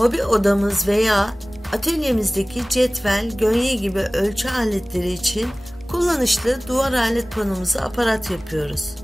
Hobi odamız veya atölyemizdeki cetvel, gönye gibi ölçü aletleri için kullanışlı duvar alet panomuzu aparat yapıyoruz.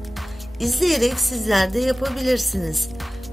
İzleyerek sizler de yapabilirsiniz.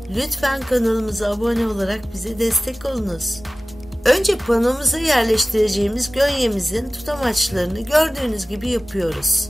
Lütfen kanalımıza abone olarak bize destek olunuz. Önce panomuza yerleştireceğimiz gönyemizin tutamaçlarını gördüğünüz gibi yapıyoruz.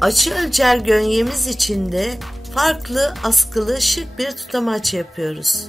Açı ölçer gönyemiz içinde farklı askılı şık bir tutamaç yapıyoruz.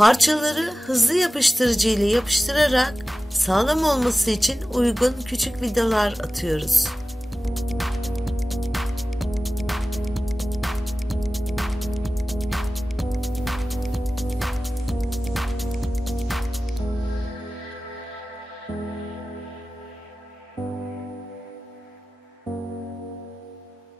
Parçaları hızlı yapıştırıcı ile yapıştırarak sağlam olması için uygun küçük vidalar atıyoruz.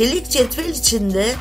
Çelik cetvel içinde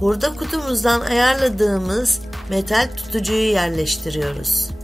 hurda kutumuzdan ayarladığımız metal tutucuyu yerleştiriyoruz.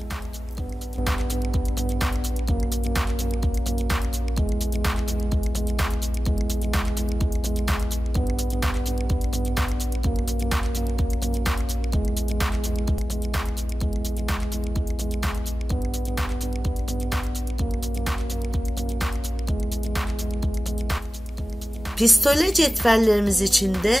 Pistole cetvellerimiz için de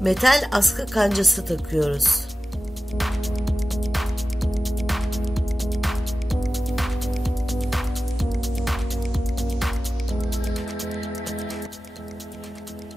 metal askı kancası takıyoruz.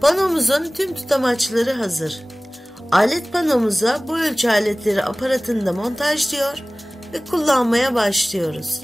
Panomuzun tüm tutamaçları hazır. Alet panomuza bu ölçü aletleri aparatında montajlıyor ve kullanmaya başlıyoruz.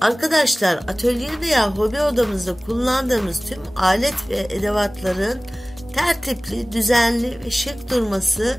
Arkadaşlar atölye veya hobi odamızda kullandığımız tüm alet ve edevatların tertipli, düzenli ve şık durması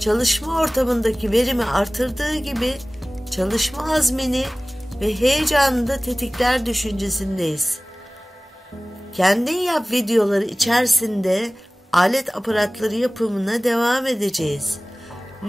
çalışma ortamındaki verimi artırdığı gibi çalışma azmini ve heyecanını da tetikler düşüncesindeyiz. Kendin yap videoları içerisinde alet aparatları yapımına devam edeceğiz.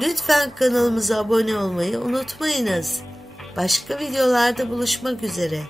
Lütfen kanalımıza abone olmayı unutmayınız. Başka videolarda buluşmak üzere.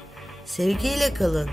Sevgiyle kalın.